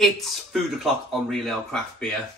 It's food o'clock on Real Ale Craft Beer.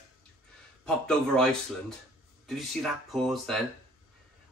Popped over Iceland. Did you see that pause then?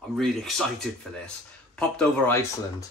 I'm really excited for this. Popped over Iceland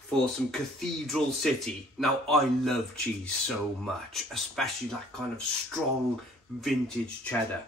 for some Cathedral City. Now, I love cheese so much, especially that kind of strong vintage cheddar.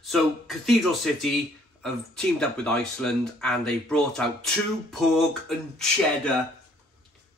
So, Cathedral City have teamed up with Iceland and they brought out two pork and cheddar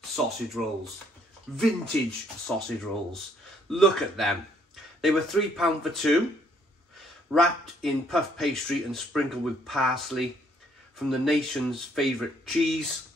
sausage rolls. Vintage sausage rolls. Look at them. They were £3 for two, wrapped in puff pastry and sprinkled with parsley from the nation's favourite cheese.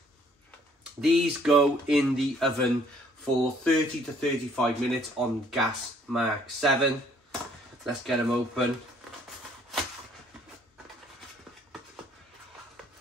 These go in the oven for 30 to 35 minutes on gas mark 7. Let's get them open.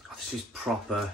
Oh, this is proper,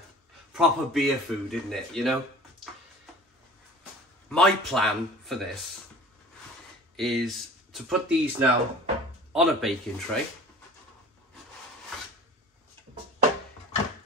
proper beer food, isn't it? You know? My plan for this is to put these now on a baking tray.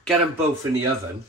Get them both in the oven.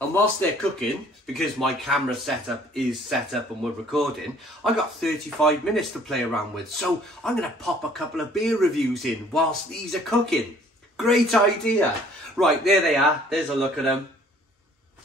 And whilst they're cooking, because my camera setup is set up and we're recording, I got 35 minutes to play around with. So I'm going to pop a couple of beer reviews in whilst these are cooking. Great idea. Right, there they are. There's a look at them.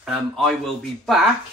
Um, I will be back.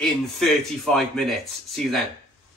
In 35 minutes. See you then.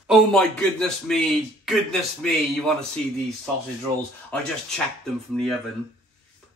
Oh my goodness me, goodness me, you want to see these sausage rolls. I just checked them from the oven.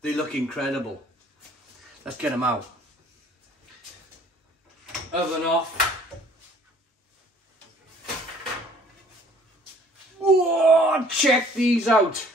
They look incredible. Let's get them out. Oven off. Whoa, check these out.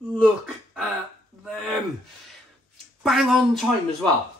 Look at them. Bang on time as well.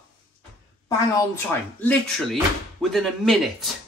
Bang on time. Literally within a minute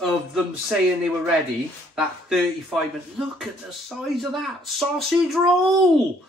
of them saying they were ready, that 35 minutes. Look at the size of that sausage roll.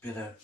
Bit of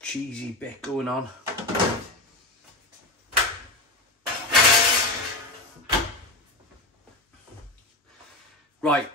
cheesy bit going on. Right.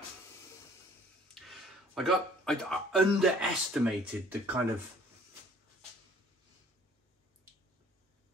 I got, I, I underestimated the kind of,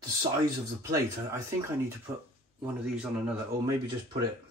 the size of the plate. I, I think I need to put one of these on another, or maybe just put it,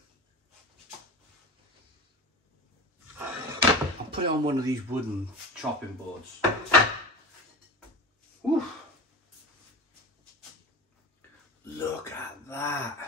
I'll put it on one of these wooden chopping boards. Ooh. Look at that.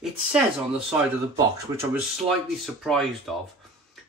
It says on the side of the box, which I was slightly surprised of,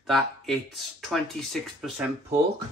that it's 26% pork.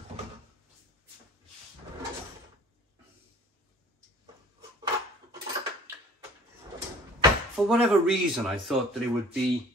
For whatever reason, I thought that it would be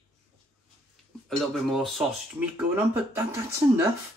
a little bit more sausage meat going on, but that, that's enough.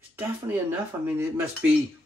It's definitely enough. I mean, it must be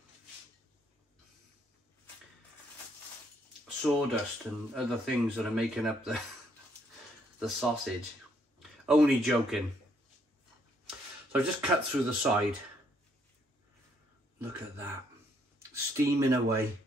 sawdust and other things that are making up the the sausage. Only joking. So I just cut through the side. Look at that. Steaming away.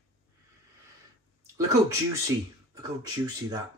Look how juicy. Look how juicy that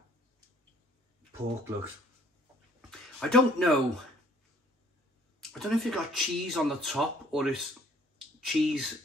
pork looks. I don't know. I don't know if it got cheese on the top or if cheese.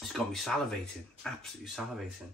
It's got me salivating. Absolutely salivating.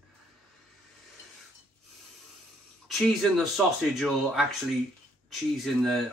Cheese in the sausage or actually cheese in the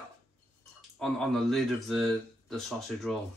on on the lid of the the sausage roll.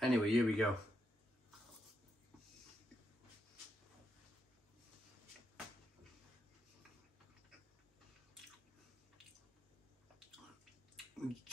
Anyway, here we go.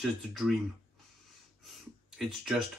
just a dream. It's just,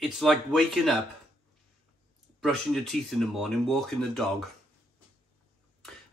it's like waking up, brushing your teeth in the morning, walking the dog,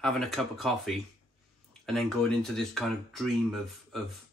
having a cup of coffee, and then going into this kind of dream of, of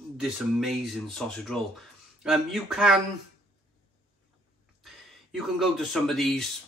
this amazing sausage roll. Um, you can, you can go to some of these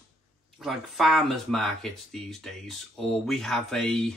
like farmers markets these days, or we have a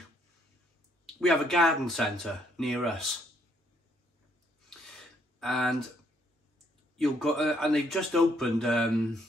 we have a garden centre near us. And you'll go, uh, and they've just opened um,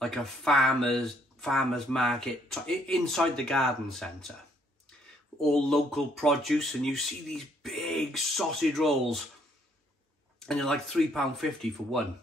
like a farmer's farmer's market inside the garden centre. All local produce, and you see these big sausage rolls, and they're like £3.50 for one.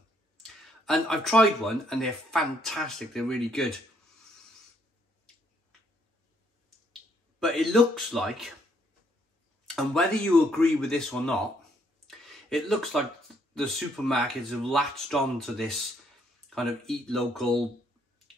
And I've tried one, and they're fantastic, they're really good. But it looks like, and whether you agree with this or not, it looks like the supermarkets have latched on to this kind of eat local,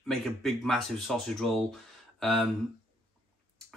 make a big massive sausage roll, um,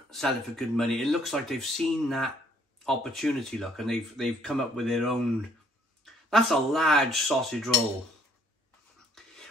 sell it for good money. It looks like they've seen that opportunity look and they've they've come up with their own that's a large sausage roll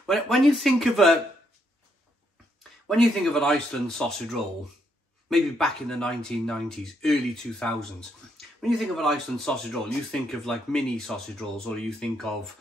when when you think of a when you think of an Iceland sausage roll maybe back in the 1990s early 2000s when you think of an Iceland sausage roll you think of like mini sausage rolls or you think of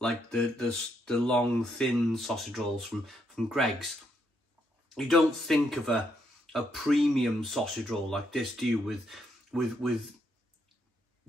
like the the, the long thin sausage rolls from from Greggs. you don't think of a a premium sausage roll like this do you? With with with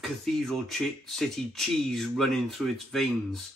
cathedral city cheese running through its veins.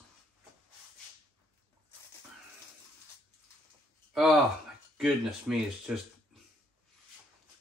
Oh my goodness me it's just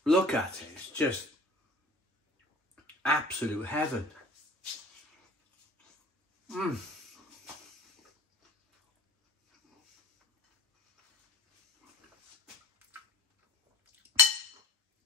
look at it it's just absolute heaven mm.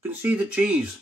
You can see the cheese.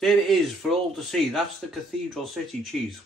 There it is for all to see. That's the Cathedral City cheese.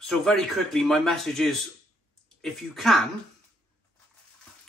So very quickly, my message is, if you can,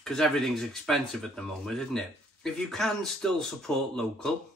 because everything's expensive at the moment, isn't it? If you can still support local,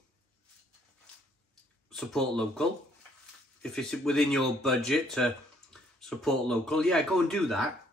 support local. If it's within your budget to support local, yeah, go and do that.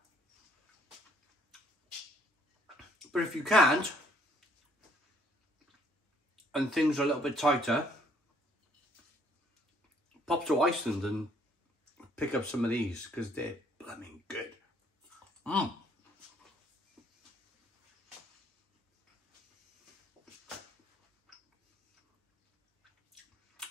But if you can't, and things are a little bit tighter, pop to Iceland and pick up some of these because they're blooming good. Mmm.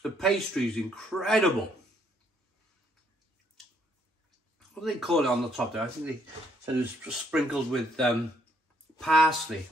The pastry is incredible. What do they call it on the top there? I think they said it was sprinkled with um, parsley.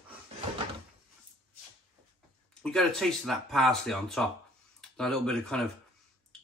You get a taste of that parsley on top. That little bit of kind of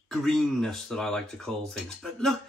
greenness that I like to call things. But look,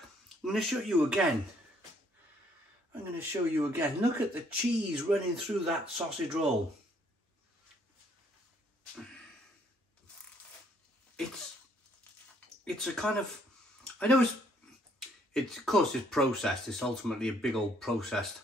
I'm going to show you again. I'm going to show you again. Look at the cheese running through that sausage roll. It's, it's a kind of, I know it's, it's, of course it's processed. It's ultimately a big old processed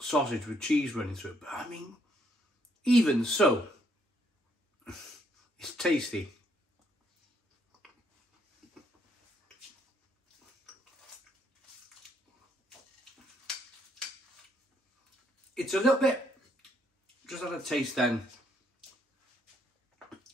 sausage with cheese running through it. But I mean, even so, it's tasty. It's a little bit, just had a taste then.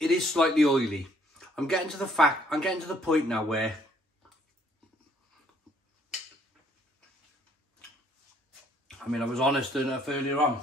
It is slightly oily. I'm getting to the fact, I'm getting to the point now where I mean, I was honest enough earlier on.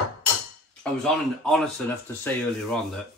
I was on, honest enough to say earlier on that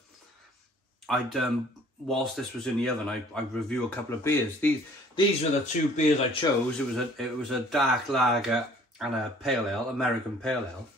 I'd, um, whilst this was in the oven, I, I'd review a couple of beers. These these are the two beers I chose. It was a it was a dark lager and a pale ale, American pale ale.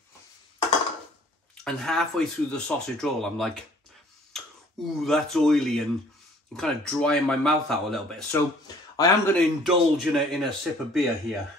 And halfway through the sausage roll, I'm like, ooh, that's oily and I'm kind of drying my mouth out a little bit. So I am going to indulge in a, in a sip of beer here.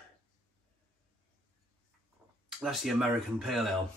That's the American Pale Ale.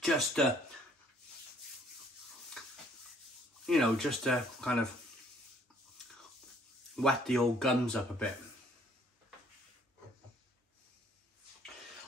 Just, uh, you know, just to kind of wet the old gums up a bit.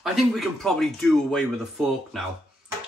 I think we can probably do away with a fork now.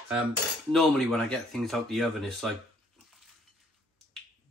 Um, normally when I get things out the oven, it's like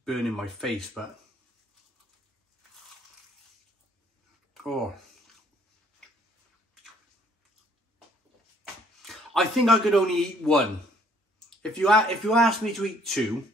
burning my face, but... Oh... I think I could only eat one. If you if you asked me to eat two,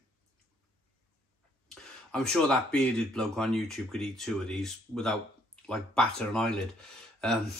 I'm sure that bearded bloke on YouTube could eat two of these without like batter an eyelid. Um,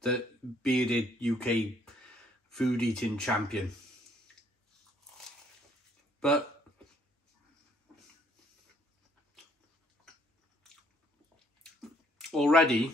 the bearded UK food eating champion. But already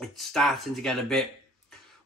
it's starting to get a bit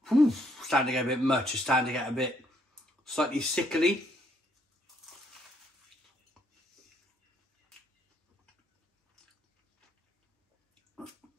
whew, starting to get a bit much it's starting to get a bit slightly sickly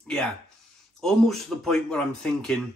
yeah almost to the point where I'm thinking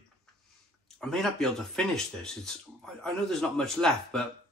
I may not be able to finish this it's I know there's not much left but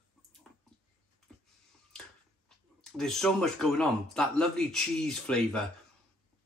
there's so much going on that lovely cheese flavour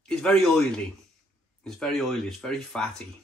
is very oily it's very oily, it's very fatty.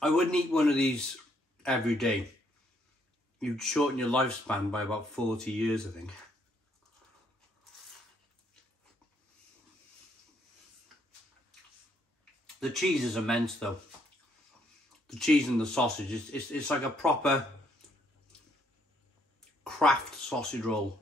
I wouldn't eat one of these every day. You'd shorten your lifespan by about 40 years, I think. The cheese is immense though. The cheese and the sausage, it's, it's, it's like a proper craft sausage roll.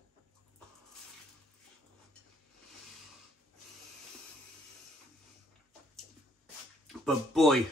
But boy,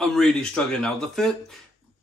I'm really struggling now. The first,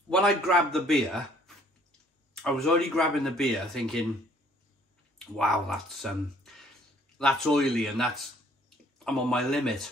when I grabbed the beer, I was already grabbing the beer thinking, wow, that's um, that's oily and that's, I'm on my limit.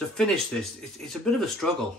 To finish this, it's, it's a bit of a struggle.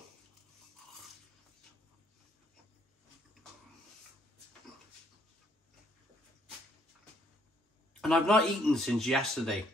And I've not eaten since yesterday.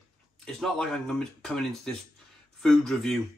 It's not like I'm coming into this food review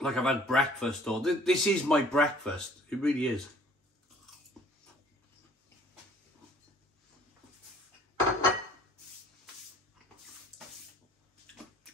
like I've had breakfast or th this is my breakfast. It really is.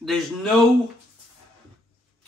There's no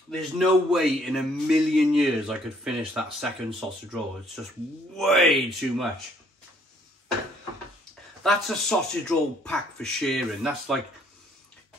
there's no way in a million years I could finish that second sausage roll. It's just way too much. That's a sausage roll pack for sharing. That's like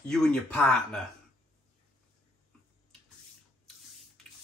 you and your partner.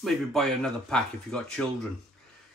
Maybe buy another pack if you've got children.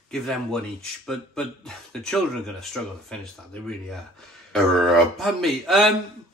Give them one each. But but the children are going to struggle to finish that. They really are. Uh, Pardon me. Um,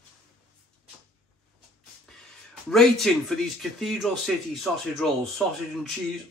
rating for these Cathedral City sausage rolls, sausage and cheese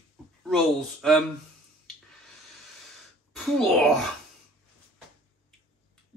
rolls. Um, do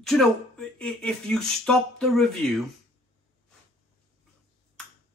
you know, if you stop the review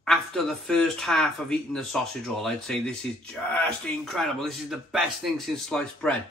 after the first half of eating the sausage roll, I'd say this is just incredible. This is the best thing since sliced bread.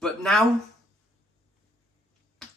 But now,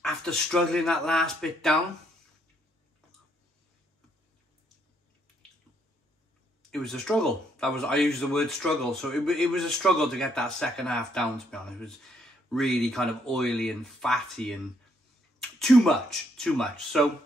after struggling that last bit down, it was a struggle. That was I used the word struggle, so it, it was a struggle to get that second half down. To be honest, it was really kind of oily and fatty and too much, too much. So,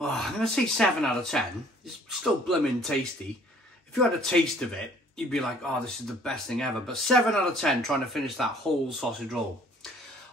oh, I'm going to say 7 out of 10. It's still blooming tasty. If you had a taste of it, you'd be like, oh, this is the best thing ever. But 7 out of 10 trying to finish that whole sausage roll.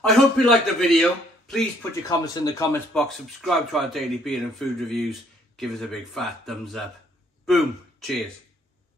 I hope you liked the video. Please put your comments in the comments box. Subscribe to our daily beer and food reviews. Give us a big fat thumbs up. Boom. Cheers.